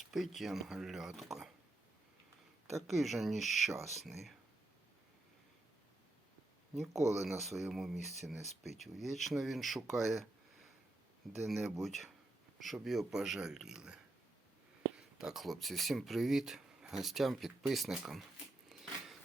Спить янголятко. Такий же нещасний. Ніколи на своєму місці не спить. Вічно він шукає де-небудь, щоб його пожаліли. Так, хлопці, всім привіт. Гостям, підписникам.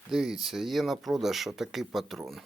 Дивіться, є на продаж отакий патрон.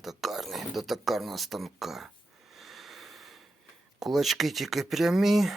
Токарний, до токарного станка. Кулачки тільки прямі.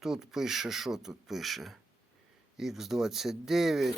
Тут пише, що тут пише? Х29.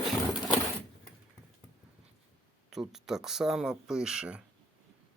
Тут так само пише.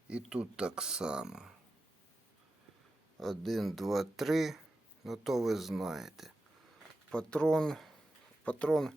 І тут так само. Один, два, три. Ну то ви знаєте. Патрон. Патрон.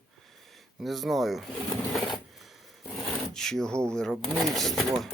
Не знаю. Чого виробництва.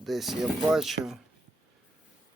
Десь я бачив.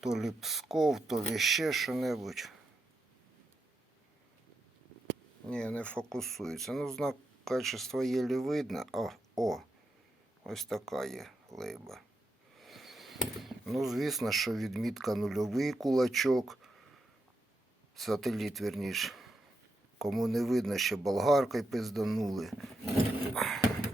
То лі Псков, то лі ще що-небудь. Ні, не фокусується. Ну, знак качества єлі видно. О, о, ось така є лейба. Ну, звісно, що відмітка нульовий кулачок. Сателіт, верніш. Кому не видно, ще болгаркою пизданули.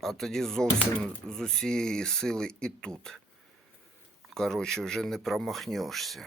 А тоді зовсім з усієї сили і тут. Коротше, вже не промахнешся.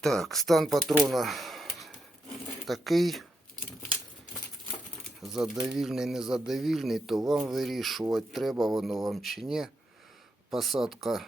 Так, стан патрона такий. Задовільний, незадовільний, то вам вирішувати, треба воно вам чи ні. Посадка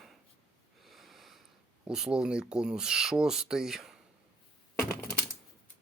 условний конус шостий.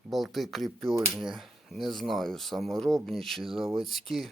Болти кріпежні, не знаю, саморобні чи заводські.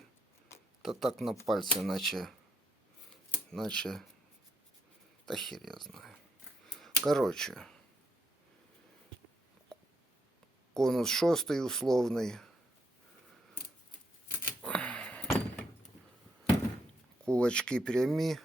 Та так на пальці, наче, наче, та хер я знаю. Коротше, конус шостий условний. Кулачки прямі.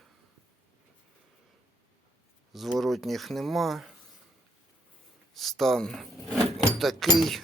Зворотніх нема. Стан отакий.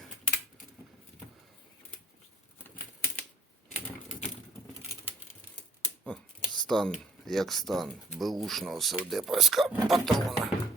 Стан, як стан беушного совдеповського патрона.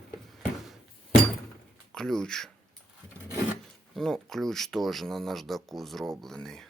Ключ. Ну, ключ теж на наждаку зроблений.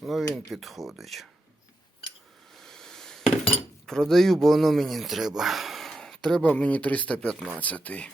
Ну, він підходить. Продаю, бо воно мені не треба. Треба мені 315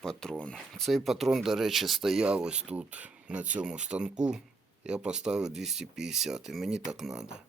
патрон. Цей патрон, до речі, стояв ось тут, на цьому станку. Я поставив 250. Мені так треба.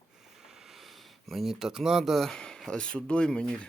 Мені так треба, а сюди мені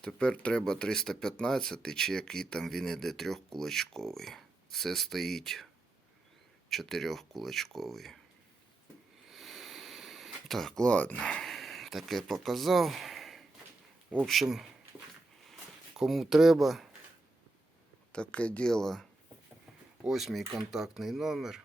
тепер треба 315 чи який там він іде трьохкулачковий. Це стоїть чотирьохкулачковий. Так, ладно. Таке показав. В общем, кому треба таке діло. Ось мій контактний номер.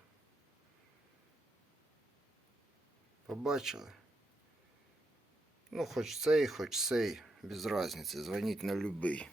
Побачили? Ну, хоч цей, хоч цей, без різниці. Дзвоніть на любий.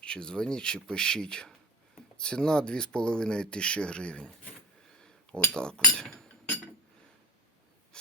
Чи дзвоніть, чи пишіть. Ціна 2,5 тисячі гривень. Отак от.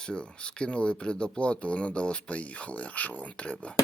Все, скинули предоплату, вона до вас поїхала, якщо вам треба.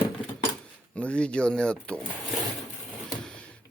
Ну, відео не о том.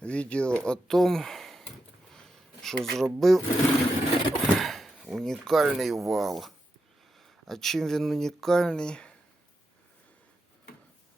Відео о том, що зробив унікальний вал. А чим він унікальний?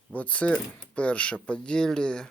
Бо це перше поділля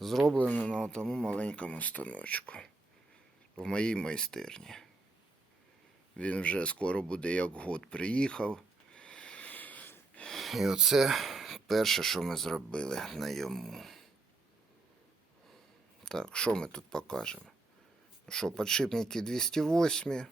зроблене на тому маленькому станочку в моїй майстерні. Він вже скоро буде як год приїхав. І оце перше, що ми зробили на йому. Так, що ми тут покажемо? Що, подшипники 208,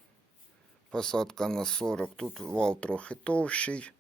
посадка на 40, тут вал трохи товщий,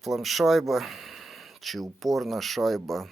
планшайба чи упорна шайба,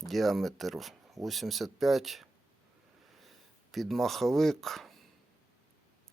діаметр 85, підмаховик.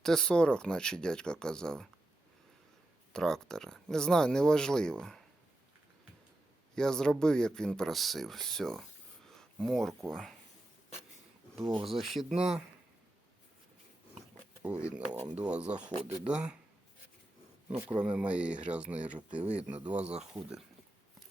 Т-40, наче дядько казав. Трактора. Не знаю, неважливо. Я зробив, як він просив. Все. Морква. Двохзахідна. Видно вам два заходи, да? Ну, кроме моєї грязної руки, видно, два заходи.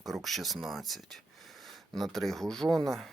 Круг 16. На три гужона.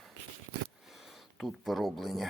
Тут пороблені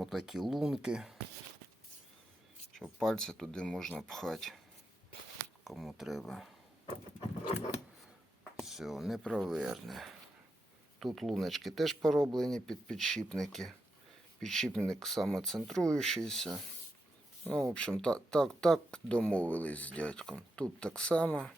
отакі лунки. Що пальці туди можна пхати, кому треба. Все, не проверне. Тут луночки теж пороблені під підшипники. Підшипник самоцентруючийся. Ну, в общем, так, так, так домовились з дядьком. Тут так само.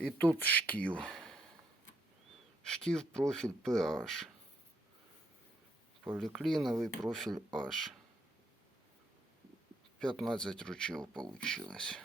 І тут шків. Шків профіль PH. Полікліновий профіль H. 15 ручів получилось.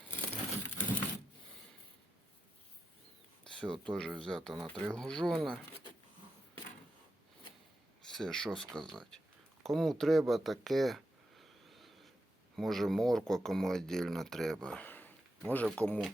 Все теж взято на три гужона. Все, що сказати. Кому треба таке, може морква кому віддільно треба. Може кому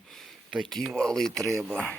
такі вали треба.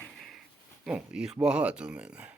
Ну, їх багато в мене.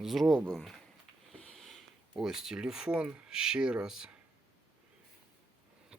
Зробимо. Ось телефон ще раз.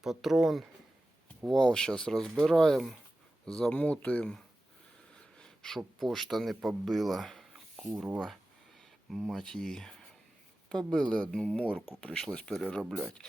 Патрон. Вал зараз розбираємо, замотуємо, щоб пошта не побила. Курва, мать її. Побили одну морку, прийшлось переробляти.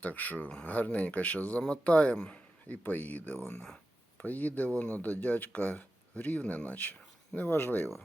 Так що гарненько зараз замотаємо і поїде вона. Поїде воно до дядька рівне, наче. Неважливо.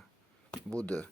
Буде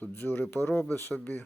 тут дзюри пороби собі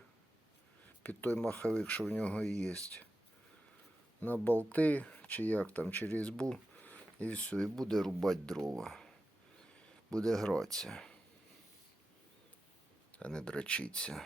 під той маховик, що в нього є. На болти, чи як там, чи різьбу, і все, і буде рубати дрова. Буде гратися, а не дрочиться.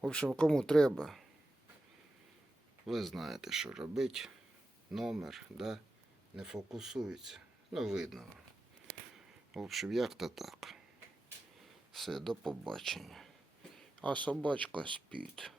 В общем, кому треба, ви знаєте, що робити. Номер, да? не фокусується. Ну, видно. В общем, як то так. Все, до побачення. А собачка спить.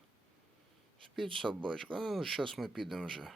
Спить собачка. Ну, зараз ми підемо вже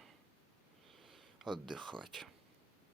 віддихати.